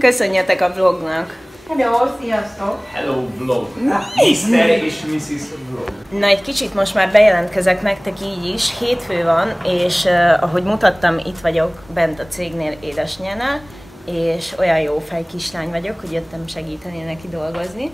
Köszönjetek a vlognak. Hello, sziasztok! Hello vlog. Mr. és Mrs. Vlog. Na egy kicsit most már bejelentkezek nektek így is. Hétfő van, és uh, ahogy mutattam, itt vagyok bent a cégnél édesanyjánál, és olyan jó fej kislány vagyok, hogy jöttem segíteni neki dolgozni.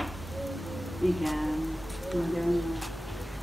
Igen, nagyon jó.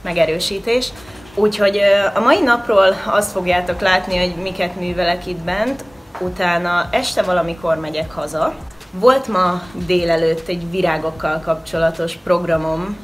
megerősítés. Úgyhogy ö, a mai napról azt fogjátok látni, hogy miket művelek itt bent, utána este valamikor megyek haza. Volt ma délelőtt egy virágokkal kapcsolatos programom,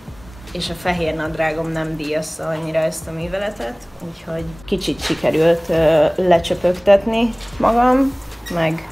és a fehér nadrágom nem díjazza annyira ezt a műveletet, úgyhogy kicsit sikerült lecsöpögtetni magam, meg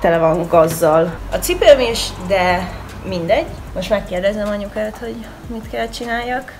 tele van gazzal. A cipőm is, de mindegy. Most megkérdezem anyukát, hogy mit kell csináljak.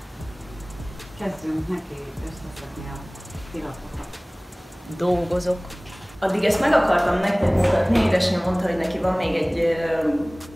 Kezdjünk neki összeszedni a pillanatokat. dolgozok. Addig ezt meg akartam nektek mutatni, édesanyám mondta, hogy neki van még egy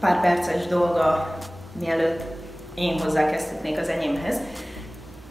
pár perces dolga, mielőtt én hozzákezdhetnék az enyémhez.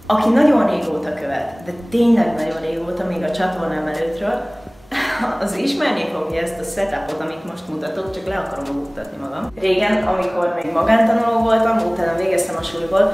Aki nagyon régóta követ, de tényleg nagyon régóta, még a csatornám előttről, az ismerni fogja ezt a setupot, amit most mutatok, csak le akarom mutatni magam. Régen, amikor még magántanuló voltam, utána végeztem a suliból,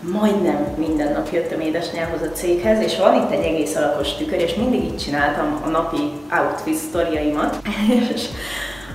majdnem minden nap jöttem édesanyához a céghez, és van itt egy egész alakos tükör, és mindig így csináltam a napi outfit sztoriaimat, és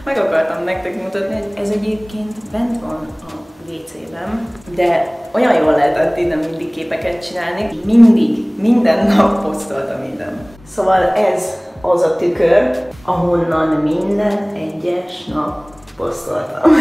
meg akartam nektek mutatni, hogy ez egyébként bent van a WC-ben, de olyan jól lehetett innen mindig képeket csinálni, mindig, minden nap posztoltam minden. Szóval ez az a tükör, ahonnan minden egyes nap posztoltam.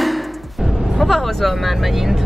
Hova hozol már megint?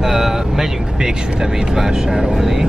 Uh, megyünk péksüteményt vásárolni.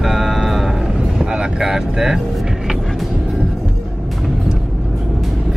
Uh, a la carte.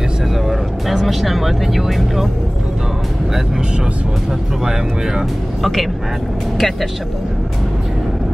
Összezavarodtam. Ez most nem volt egy jó impro. Tudom, ez most rossz volt, hát próbáljam újra. Oké, okay. Már kettes csapó.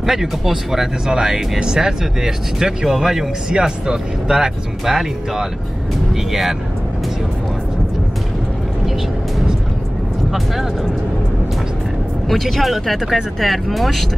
Megyünk a Poszforáthez aláírni egy szerződést, tök jól vagyunk, sziasztok! Találkozunk Bálintal. Igen, ez jó volt. Ügyes. Használhatom? Úgyhogy hallottátok, ez a terv most.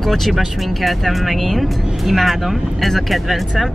Kocsiba sminkeltem megint. Imádom, ez a kedvencem.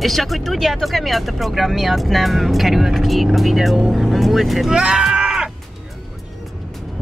És csak hogy tudjátok, emiatt a program miatt nem került ki a videó a múlt heti.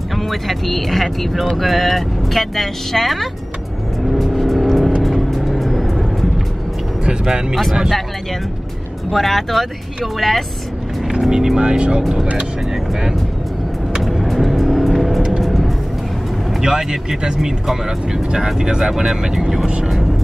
A múlt heti, heti vlog kedden sem. közben Azt minimális, mondták, legyen barátod, jó lesz. minimális autóversenyekben. Ja, egyébként ez mind kameratrükk, tehát igazából nem megyünk gyorsan.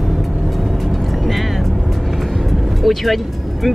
Nem. Úgyhogy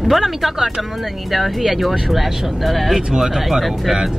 valamit akartam mondani, de a hülye gyorsulásoddal el. Itt volt a parókád.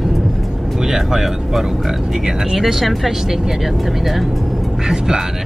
Ugye? Hajad, parókád. Igen, ezt Édesem festékkel jöttem ide. Hát pláne.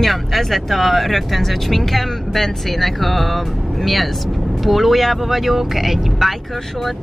Ja, ez lett a rögtönzött sminkem. Bencének a, mi ez, pólójába vagyok, egy biker short,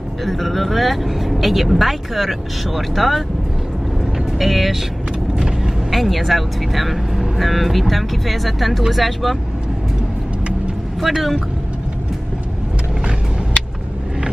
egy biker shorttal, és ennyi az outfitem. Nem vittem kifejezetten túlzásba. Fordulunk!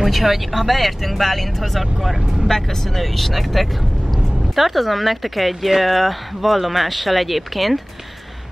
Úgyhogy, ha beértünk Bálinthoz, akkor beköszönő is nektek. Tartozom nektek egy uh, vallomással egyébként.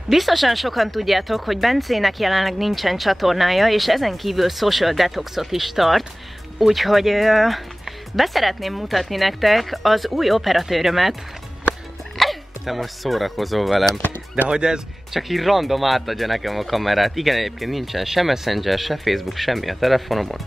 Biztosan sokan tudjátok, hogy Bencének jelenleg nincsen csatornája, és ezen kívül social detoxot is tart. Úgyhogy beszeretném mutatni nektek az új operatőrömet. Te most szórakozol velem. De hogy ez csak így random átadja nekem a kamerát. Igen, egyébként nincsen se Messenger, se Facebook, semmi a telefonomon.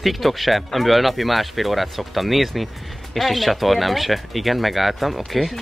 TikTok se, amiből napi másfél órát szoktam nézni, és is csatornám se. Igen, megálltam, oké. Okay.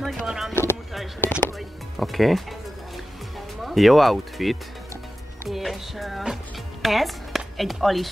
Nagyon random mutasd meg, hogy Oké. Okay. ez az outfitem. Jó outfit. És uh, ez egy alis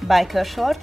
biker short.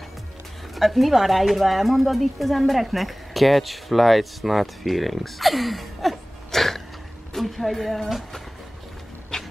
Uh, Mi van ráírva, elmondod itt az embereknek? Catch flights, not feelings. Úgyhogy uh,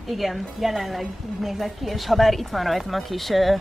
igen, jelenleg így nézek ki, és ha bár itt van rajtam a kis uh,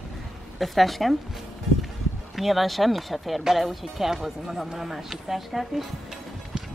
övtáskám, nyilván semmi se fér bele, úgyhogy kell hozni magammal a másik táskát is.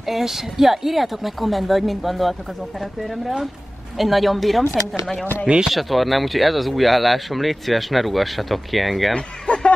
És ja, írjátok meg kommentbe, hogy mit gondoltok az operatőrömről. Én nagyon bírom, szerintem nagyon helyes. Nincs csatornám, úgyhogy ez az új állásom, légy szíves, ne rugassatok ki engem.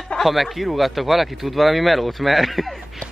Ha meg kirúgattok, valaki tud valami melót, mert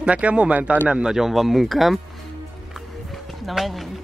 nekem momentán nem nagyon van munkám. Na menjünk.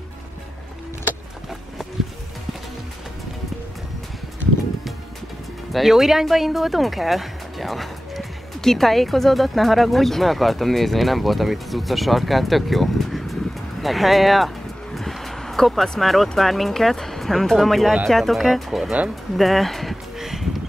De Jó irányba indultunk el? Ja. Kitájékozódott, ne haragudj. Meg akartam nézni, nem voltam itt az utca sarkán, tök jó. Meg Ja. Kopasz már ott vár minket, nem tudom, hogy látjátok-e, de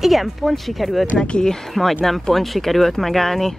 igen, pont sikerült neki, majdnem pont sikerült megállni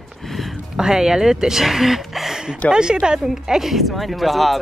a hely előtt, és a, elsétáltunk egész majdnem itt az a.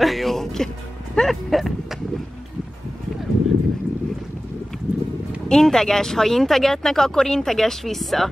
Integes, ha integetnek, akkor integes vissza.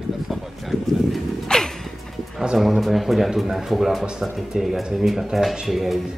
Azon gondolkodom, hogy hogyan tudnánk foglalkoztatni téged, hogy mik a tehetségeid,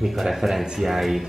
mik a referenciáid.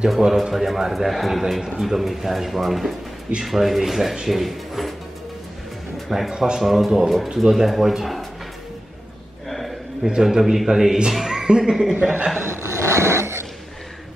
Gyakorlott vagy-e már az elkönyvei idomításban, iskolai végzettség, meg hasonló dolgok. Tudod-e, hogy mitől döglik a légy?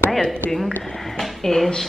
Bejöttünk, és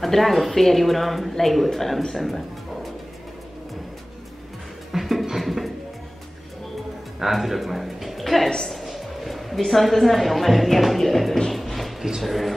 a drága férj uram leült velem szembe. Átülök meg. Kösz! Viszont ez nem jó, mert ilyen billegős. Kicserélem.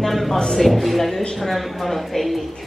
Nem az szép billegős, hanem van ott egy lik.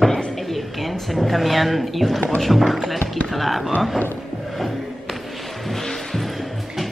Ez egyébként szerintem ilyen youtube-osoknak lett kitalálva.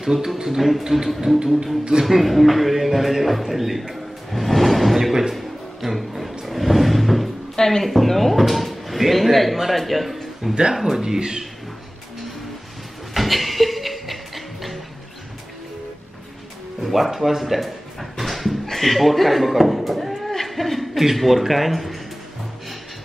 Úgy, ne legyen ott egy lik. Mondjuk, hogy nem, nem tudom. I mean, no? Mindegy, maradj ott. Dehogy is. What was that? Kis borkányba kapcsolat. Kis borkány.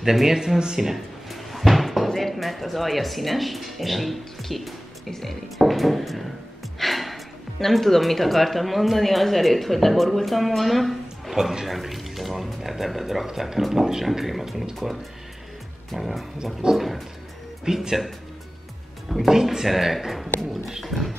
De miért van színe? Azért, mert az alja színes, és Ja. így ki izéli. Nem tudom, mit akartam mondani azelőtt, hogy leborultam volna. Padizsánkrém íze van, tehát ebben rakták el a padizsánkrémet múltkor. Meg az apuszkát. Viccet? Viccelek! Úristen.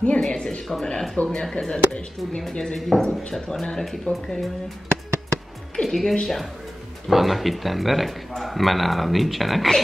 Milyen érzés kamerát fogni a kezedbe és tudni, hogy ez egy YouTube csatornára ki fog kerülni? Kicsigesen. Vannak itt emberek? Már nálam nincsenek.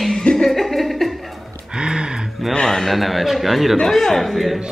Nem már, ne neves ki, annyira De rossz érzés.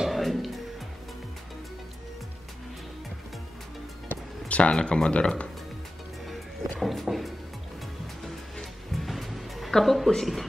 Szállnak a madarak. Kapok puszit?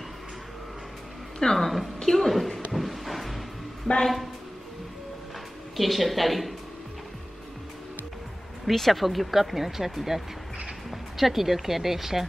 No, cute. Bye. Később teli. Vissza fogjuk kapni a csatidat. Csak idő kérdése.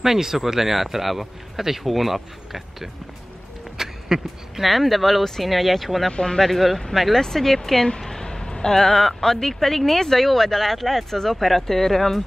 Mennyi szokott lenni általában? Hát egy hónap, kettő. Nem, de valószínű, hogy egy hónapon belül meg lesz egyébként. Uh, addig pedig nézd a jó oldalát, lehetsz az operatőröm.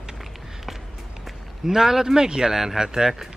Nálad megjelenhetek.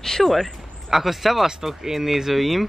Sure. Akkor szevasztok én nézőim.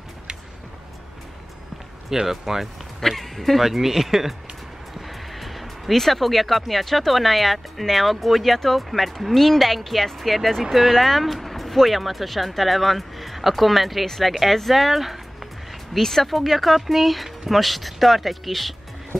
Jövök majd. Vagy, vagy mi? Vissza fogja kapni a csatornáját, ne aggódjatok, mert mindenki ezt kérdezi tőlem. Folyamatosan tele van a komment részleg ezzel. Vissza fogja kapni, most tart egy kis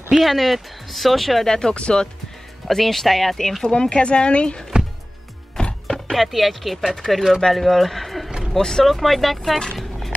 pihenőt, social detoxot, az instáját én fogom kezelni. Heti egy képet körülbelül posztolok majd nektek,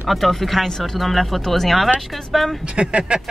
attól függ hányszor tudom lefotózni alvás közben.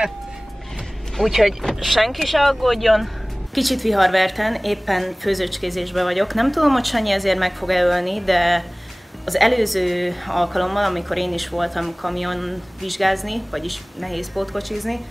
Úgyhogy senki se aggódjon. Kicsit viharverten, éppen főzőcskézésben vagyok. Nem tudom, hogy Sanyi ezért meg fog-e ölni, de az előző alkalommal, amikor én is voltam kamion vizsgázni, vagyis nehéz pótkocsizni,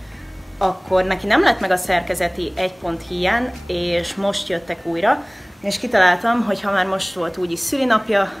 akkor neki nem lett meg a szerkezeti egy pont hiány, és most jöttek újra, és kitaláltam, hogy ha már most volt úgyis szülinapja,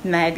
meg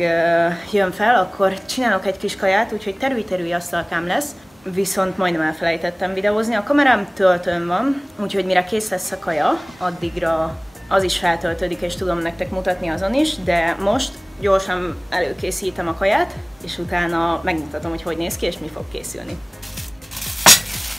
jön fel, akkor csinálok egy kis kaját, úgyhogy terülj-terülj asztalkám lesz, viszont majdnem elfelejtettem videózni. A kamerám töltőn van, úgyhogy mire kész lesz a kaja, addigra az is feltöltődik, és tudom nektek mutatni azon is, de most gyorsan előkészítem a kaját, és utána megmutatom, hogy hogy néz ki, és mi fog készülni.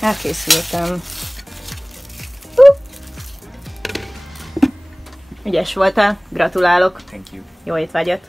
Elkészültem. Uh! Ügyes voltál, gratulálok. Thank you. Jó étvágyat!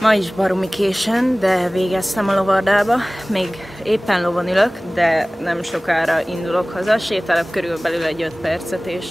Ma is baromi későn, de végeztem a lovardába. Még éppen lovon ülök, de nem sokára indulok haza. Sétálok körülbelül egy 5 percet, és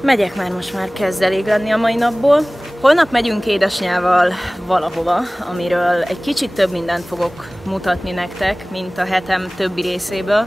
megyek már most már kezd elég lenni a mai napból. Holnap megyünk édesnyával valahova, amiről egy kicsit több mindent fogok mutatni nektek, mint a hetem többi részéből.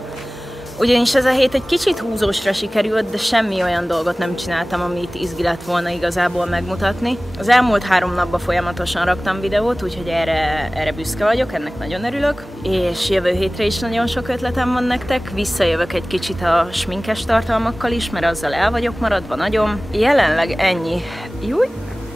Ugyanis ez a hét egy kicsit húzósra sikerült, de semmi olyan dolgot nem csináltam, amit izgi lett volna igazából megmutatni. Az elmúlt három napban folyamatosan raktam videót, úgyhogy erre, erre büszke vagyok, ennek nagyon örülök. És jövő hétre is nagyon sok ötletem van nektek. Visszajövök egy kicsit a sminkes tartalmakkal is, mert azzal el vagyok maradva nagyon. Jelenleg ennyi. Júj,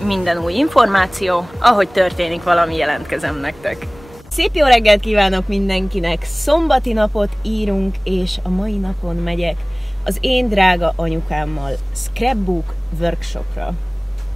minden új információ, ahogy történik valami, jelentkezem nektek. Szép jó reggelt kívánok mindenkinek! Szombati napot írunk, és a mai napon megyek az én drága anyukámmal Scrapbook workshopra.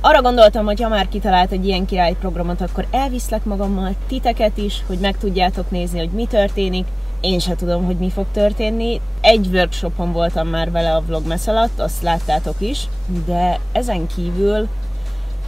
Arra gondoltam, hogy ha már kitalált egy ilyen király programot, akkor elviszlek magammal titeket is, hogy meg tudjátok nézni, hogy mi történik. Én se tudom, hogy mi fog történni. Egy workshopon voltam már vele a vlogmess alatt, azt láttátok is, de ezen kívül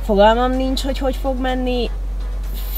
fogalmam nincs, hogy hogy fog menni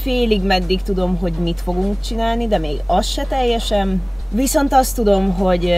félig meddig tudom, hogy mit fogunk csinálni, de még az se teljesen. Viszont azt tudom, hogy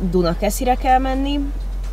Dunakeszire kell menni,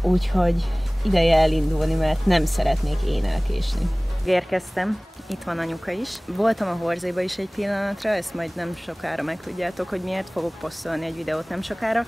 úgyhogy ideje elindulni, mert nem szeretnék én elkésni. Érkeztem, itt van anyuka is. Voltam a Horzéba is egy pillanatra, ezt majd nem sokára megtudjátok, hogy miért fogok posztolni egy videót nem sokára,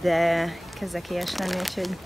de kezdek éhes lenni, úgyhogy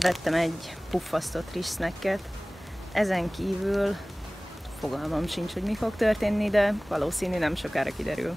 vettem egy puffasztott rizsnekket. Ezen kívül fogalmam sincs, hogy mi fog történni, de valószínű nem sokára kiderül.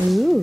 Ooh.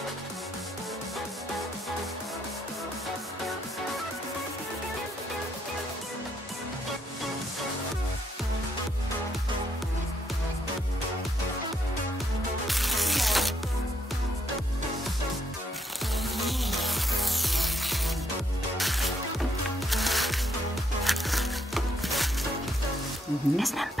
Ez nem peskő.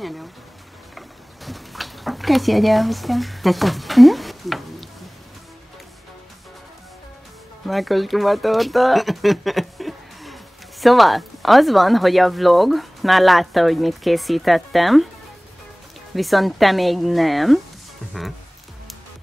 Milyen jó. Köszi, hogy elhoztál. Tetszett? Mákoskuma torta. Szóval, az van, hogy a vlog már látta, hogy mit készítettem, viszont te még nem. Uh-huh.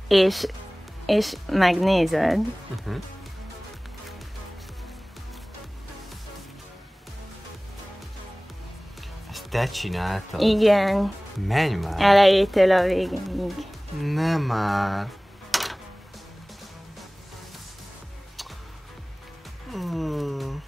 És, és megnézed. Uh-huh. Ezt te csináltad? Igen, Menj már! elejétől a végéig. Nem már! Hmm.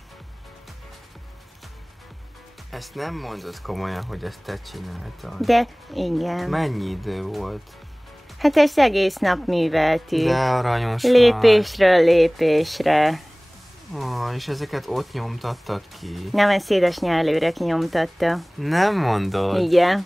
Ezt nem mondod komolyan, hogy ezt te csináltad. De igen. Mennyi idő volt? Hát ezt egész nap műveltük. De aranyos. Lépésről lépésre. Oh, és ezeket ott nyomtattad ki. Nem, ez széles nyelőre kinyomtatta. Nem mondod? Igen.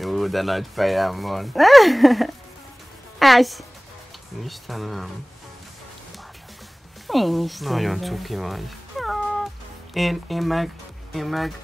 Jó, de nagy fejem van. Ez. Istenem, Én is nagyon tudom. cuki vagy. Én, én meg, én meg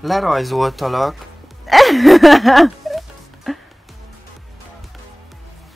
lerajzoltalak.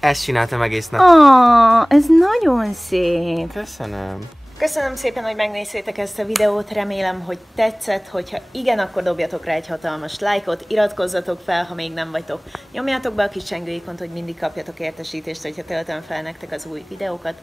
Ezt csináltam egész nap. Ah, ez nagyon szép. Köszönöm. Köszönöm szépen, hogy megnéztétek ezt a videót, remélem, hogy tetszett, hogyha igen, akkor dobjatok rá egy hatalmas lájkot, iratkozzatok fel, ha még nem vagytok. Nyomjátok be a kis csengőikont, hogy mindig kapjatok értesítést, hogyha töltöm fel nektek az új videókat.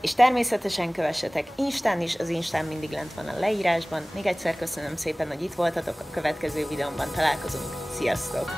És természetesen kövessetek Instán is, az Instán mindig lent van a leírásban. Még egyszer köszönöm szépen, hogy itt voltatok, a következő videómban találkozunk. Sziasztok!